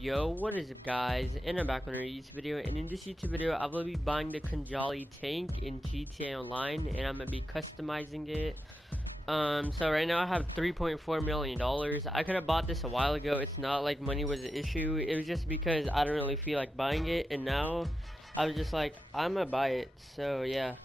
Yo, what is up guys, and I'm back on another YouTube video, and in this YouTube video, I will be buying the Khanjali tank in GTA Online, and I'm to be customizing it. Um, so right now I have $3.4 million. I could have bought this a while ago, it's not like money was an issue, it was just because I don't really feel like buying it, and now I was just like, I'm to buy it, so yeah.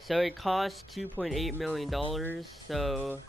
So it costs $2.8 million, so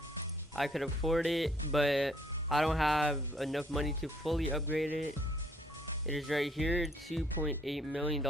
I could afford it, but I don't have enough money to fully upgrade it. It is right here, $2.8 million.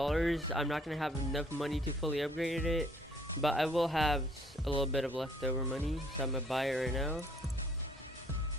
I'm not going to have enough money to fully upgrade it, but I will have a little bit of leftover money, so I'm going to buy it right now.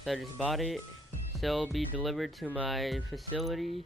So I just bought it. So it'll be delivered to my facility,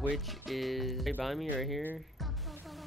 which is right by me right here.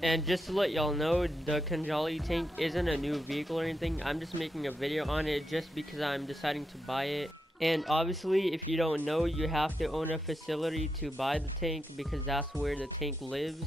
And just to let y'all know, the Khanjali tank isn't a new vehicle or anything. I'm just making a video on it just because I'm deciding to buy it. And obviously, if you don't know, you have to own a facility to buy the tank because that's where the tank lives.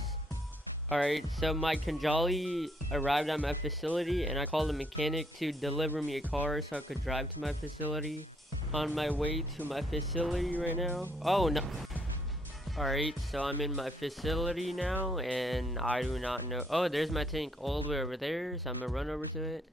Alright, so my Khanjali arrived at my facility and I called a mechanic to deliver me a car so I could drive to my facility. On my way to my facility right now. Oh, no. Alright, so I'm in my facility now and I do not know. Oh, there's my tank all the way over there, so I'm gonna run over to it.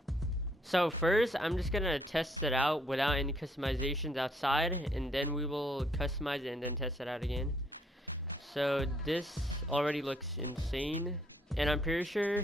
So first, I'm just gonna test it out without any customizations outside, and then we will customize it and then test it out again. So this already looks insane, and I'm pretty sure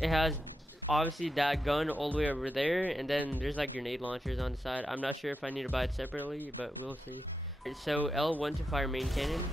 it has obviously that gun all the way over there, and then there's like grenade launchers on the side. I'm not sure if I need to buy it separately, but we'll see. So L1 to fire main cannon.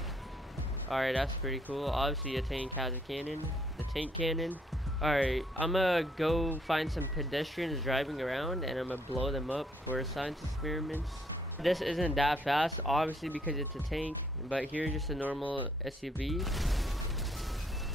Alright, that's pretty cool. Obviously a tank has a cannon. The tank cannon. Alright, I'm gonna go find some pedestrians driving around and I'm gonna blow them up for science experiments. This isn't that fast, obviously because it's a tank, but here's just a normal SUV.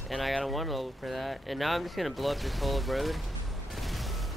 And I got a one level for that. And now I'm just gonna blow up this whole road.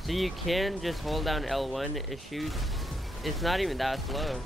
So you can just hold down L1, it shoots. It's not even that slow.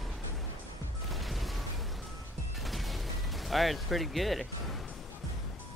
Alright, it's pretty good.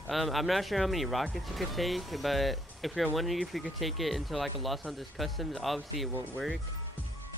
Um, I'm not sure how many rockets you could take, but if you're wondering if you could take it into like a Los Santos Customs, obviously it won't work.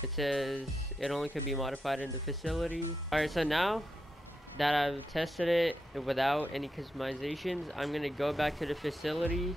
It says it only could be modified in the facility. Alright, so now that I've tested it without any customizations, I'm going to go back to the facility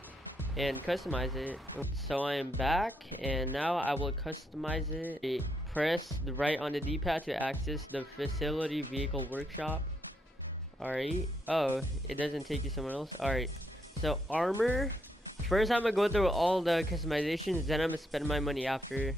and customize it. So I am back, and now I will customize it. Press the right on the D-pad to access the facility vehicle workshop. Alright. Oh, it doesn't take you somewhere else. Alright. So, armor. First, I'm going to go through all the customizations. Then, I'm going to spend my money after.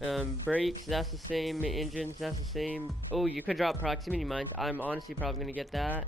Um, brakes, that's the same. Engines, that's the same. Oh, you could drop proximity mines. I'm honestly probably going to get that.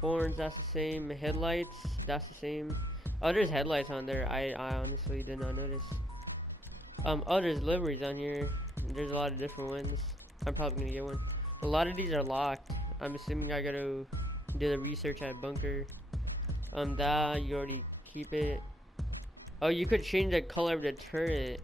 Horns, that's the same. Headlights, that's the same. Oh, there's headlights on there. I, I honestly did not notice. Um, oh, there's liveries on here. There's a lot of different ones. I'm probably going to get one. A lot of these are locked. I'm assuming I gotta do the research at bunker. Um, that you already keep it. Oh, you could change the color of the turret.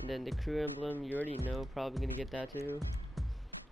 And then the crew emblem, you already know, probably gonna get that too.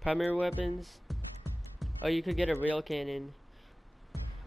Primary weapons. Oh, you could get a rail cannon.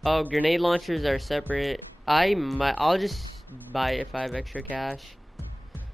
Oh, grenade launchers are separate. I might, I'll just buy it if I have extra cash.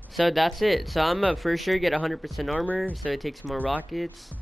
So that's it. So I'm gonna for sure get 100% armor, so it takes more rockets.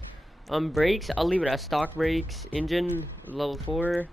Um, brakes, I'll leave it at stock brakes. Engine, level 4.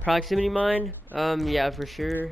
Proximity mine, um, yeah, for sure.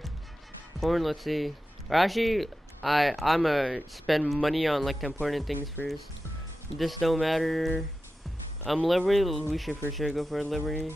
Horn, let's see. Or actually, I, I'm gonna spend money on, like, the important things first. This don't matter. Um, livery, we should for sure go for a livery.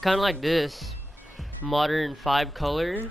Kind of like this. Modern 5 color.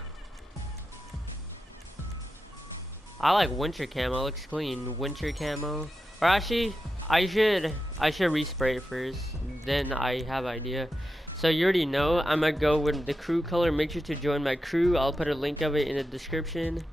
I like winter camo, looks clean. Winter camo. Or actually, I should I should respray it first. Then I have idea. So you already know I'm gonna go with the crew color. Make sure to join my crew. I'll put a link of it in the description.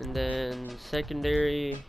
And then secondary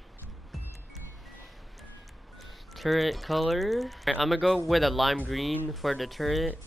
turret color. Right, I'm gonna go with a lime green for the turret.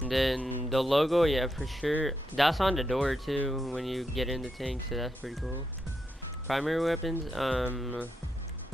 And then the logo, yeah, for sure. That's on the door too when you get in the tank, so that's pretty cool. Primary weapons, um,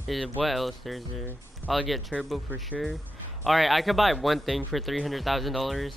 is what else there's there? I'll get turbo for sure. Alright, I could buy one thing for $300,000.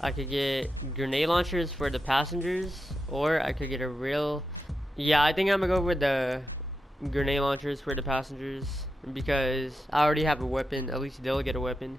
I could get grenade launchers for the passengers, or I could get a real... Yeah, I think I'm gonna go with the grenade launchers for the passengers. because I already have a weapon. At least they'll get a weapon.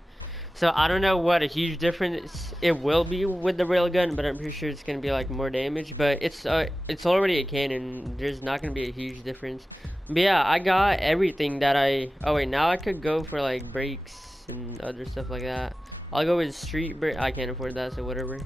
So I don't know what a huge difference it will be with the railgun, but I'm pretty sure it's gonna be like more damage. But it's uh, it's already a cannon. There's not gonna be a huge difference. But yeah, I got everything that I. Oh wait, now I could go for like brakes and other stuff like that. I'll go with street brake. I can't afford that, so whatever.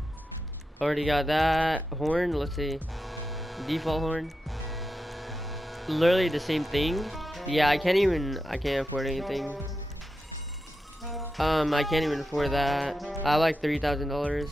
Already got that horn. Let's see, default horn. Literally the same thing. Yeah, I can't even. I can't afford anything. Um, I can't even afford that. I like three thousand dollars.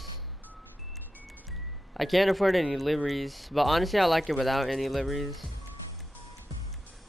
I can't afford any liveries, but honestly, I like it without any liveries.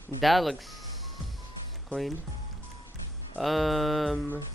That looks clean. Um,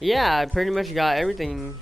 yeah, I pretty much got everything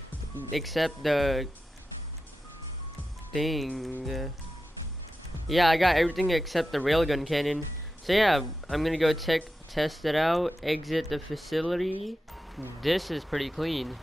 except the thing. Yeah, I got everything except the railgun cannon. So yeah, I'm gonna go check test it out, exit the facility. This is pretty clean.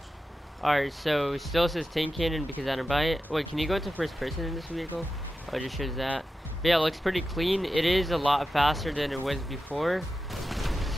Alright, so still says tank cannon because I didn't buy it. Wait, can you go into first person in this vehicle? Oh, it just shows that. But yeah, it looks pretty clean. It is a lot faster than it was before.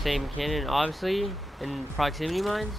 Same cannon, obviously. And proximity mines.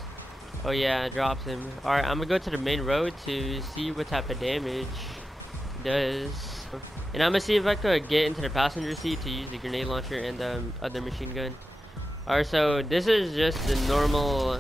Oh yeah, drops him. Alright, I'm gonna go to the main road to see what type of damage does. And I'm gonna see if I could get into the passenger seat to use the grenade launcher and the other machine gun. Alright, so this is just the normal...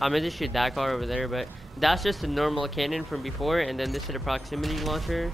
I'm gonna shoot that car over there, but that's just the normal cannon from before, and then this is the proximity launcher.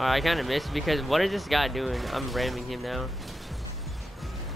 Alright, I kind of missed because what is this guy doing? I'm ramming him now.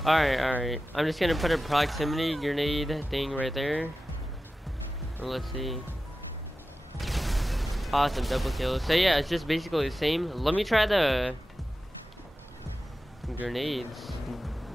Alright, alright. I'm just gonna put a proximity grenade thing right there. Let's see. Awesome, double kill. So yeah, it's just basically the same. Let me try the grenades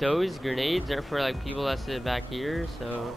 those grenades are for like people that sit back here, so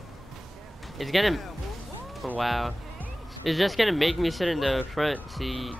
it's gonna. Oh, wow, it's just gonna make me sit in the front seat.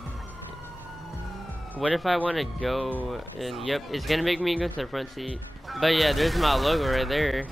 What if I want to go and yep, it's gonna make me go to the front seat. But yeah, there's my logo right there.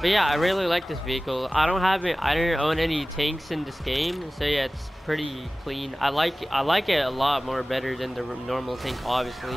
But yeah, I really like this vehicle. I don't have it. I don't own any tanks in this game, so yeah, it's pretty clean. I like I like it a lot more better than the normal tank, obviously.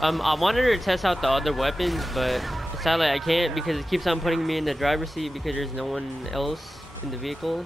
Um, I wanted to test out the other weapons, but sadly I can't because it keeps on putting me in the driver's seat because there's no one else in the vehicle.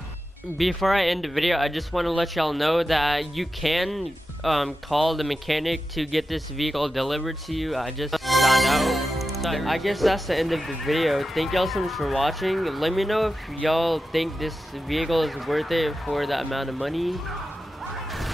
Before I end the video, I just want to let y'all know that you can um, call the mechanic to get this vehicle delivered to you. I just found out. So I guess that's the end of the video. Thank y'all so much for watching. Let me know if y'all think this vehicle is worth it for that amount of money.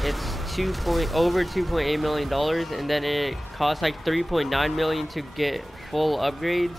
It's two point over 2.8 million dollars, and then it costs like 3.9 million to get full upgrades.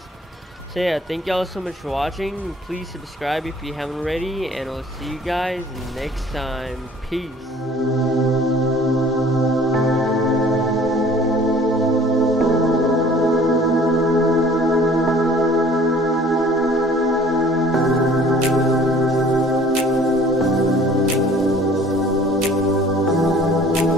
So yeah, thank y'all so much for watching. Please subscribe if you haven't already, and I'll see you guys next time. Peace.